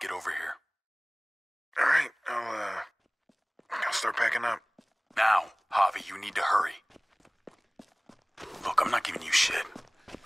Get over here. All right, I'll, uh, I'll start packing up. Now, Javi, you need to hurry. Look, I'm not giving you shit,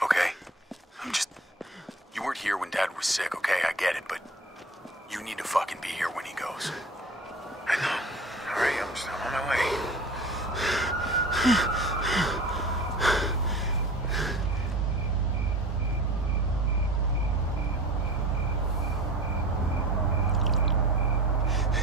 okay? I'm just. You weren't here when Dad was sick, okay? I get it, but you need to fucking be here when he goes. I know. All right, I'm, just, I'm on my way.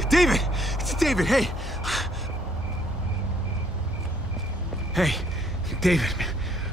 David! It's David, hey! Hey, David,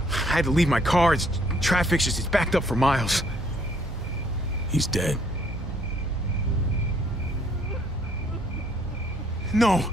I had to leave my car. It's, traffic's just, it's backed up for miles. He's dead. No,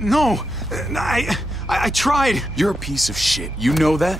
no, I, I, I tried. You're a piece of shit. You know that?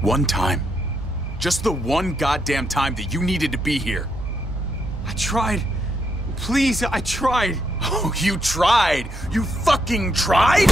One time. Just the one goddamn time that you needed to be here. I tried. Please, I tried. Oh, you tried! You fucking tried?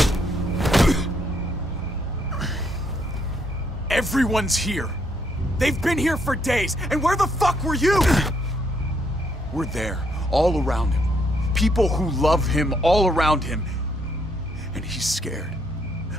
Everyone's here. They've been here for days, and where the fuck were you? We're there, all around him. People who love him all around him. And he's scared.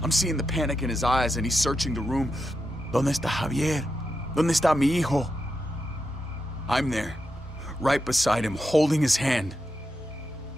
I'm seeing the panic in his eyes, and he's searching the room. ¿Dónde está Javier? ¿Dónde está mi hijo? I'm there, right beside him, holding his hand.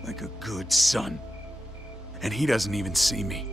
Like a good son. And he doesn't even see me.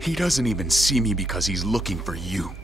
He doesn't even see me because he's looking for you.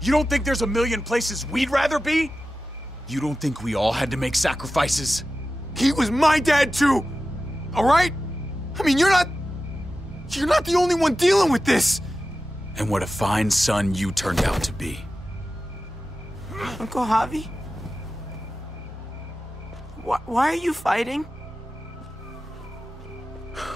You don't think there's a million places we'd rather be? You don't think we all had to make sacrifices? He was my dad too. All right? I mean, you're not. You're not the only one dealing with this. And what a fine son you turned out to be. Uncle Javi? Why, why are you fighting?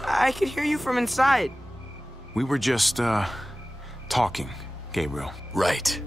I could hear you from inside. We were just, uh, talking, Gabriel. Right.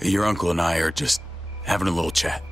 Your uncle and I are just having a little chat.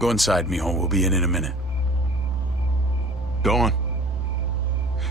Go inside, mijo. We'll be in in a minute. Go on.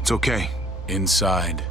It's okay. Inside.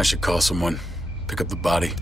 I should call someone. Pick up the body.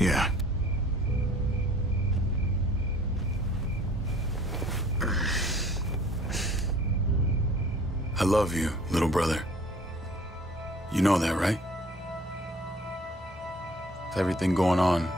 Yeah. I love you, little brother. You know that, right? With everything going on,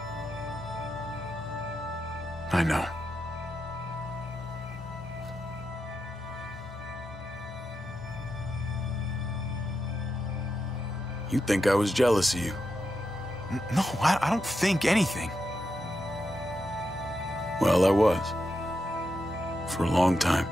I know. You think I was jealous of you. No, I, I don't think anything. Well, I was. For a long time.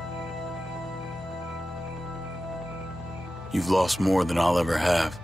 You've lost more than I'll ever have.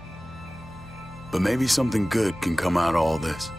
But maybe something good can come out of all this.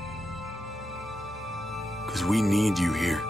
Because we need you here.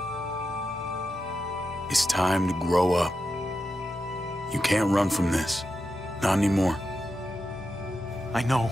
It's time to grow up. You can't run from this. Not anymore. I know.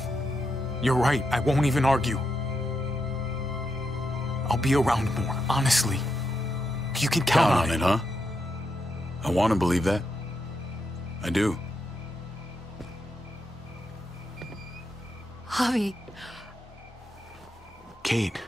You're right. I won't even argue. I'll be around more, honestly. You can count, Count on it, huh? I want to believe that. I do. Javi, Kate,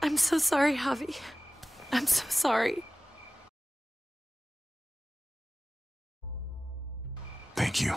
I'm so sorry, Javi. I'm so sorry. thank you.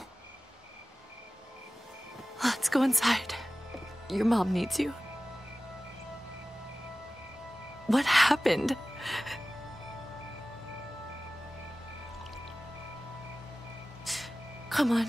Let's go inside. Your mom needs you. What happened? Come on.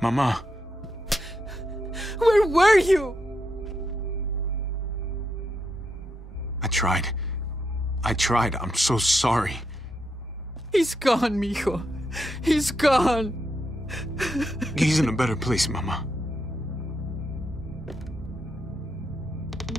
Mama. Where were you? I tried. I tried. I'm so sorry. He's gone, mijo. He's gone. He's in a better place, Mama.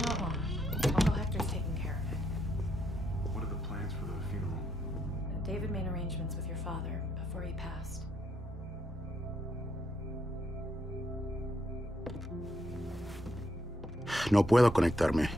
No, Uncle Hector's taking care of it. What are the plans for the funeral? David made arrangements with your father before he passed. No puedo conectarme.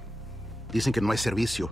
Dicen que no hay servicio.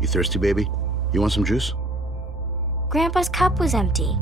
You thirsty, baby? You want some juice? Grandpa's cup was empty.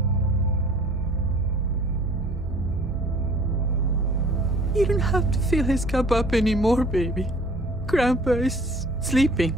You don't have to fill his cup up anymore, baby. Grandpa is sleeping.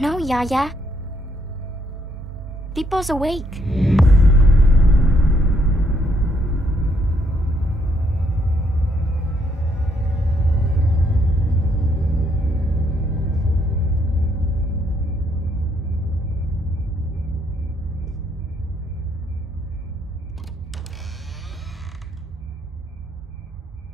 No, Yaya. People's awake.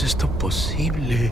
Es esto posible?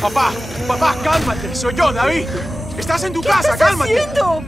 Papá, papá, cálmate. Soy yo, David. Estás en tu casa, cálmate. haciendo?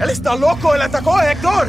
Él está loco. Él atacó a Héctor.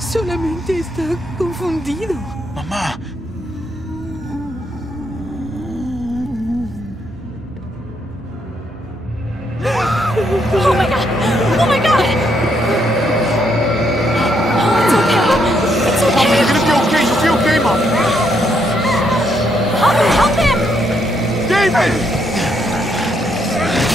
Solamente está confundido. Mamá.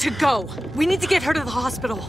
To go. We need to get her to the hospital.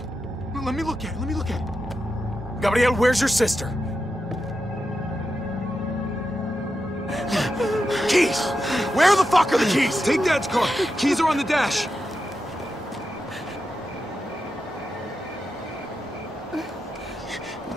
Let me look at it. Let me look at it. Gabriel, where's your sister? keys! Where the fuck are the keys? Take Dad's car. Keys are on the dash.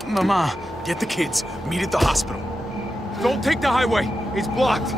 Mama, get the kids. Meet at the hospital. Don't take the highway. It's blocked.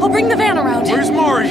I'll bring the van around. Where's Mari?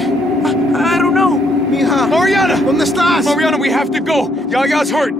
I don't know. Mija. Mariana! ¿Dónde estás? Mariana, we have to go. Yaya's hurt.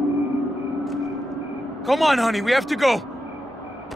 Come on, honey. We have to go.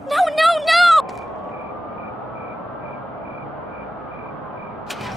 No, no, no!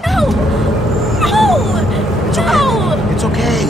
No! No! No! It's okay.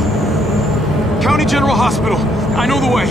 County General Hospital. I know the way.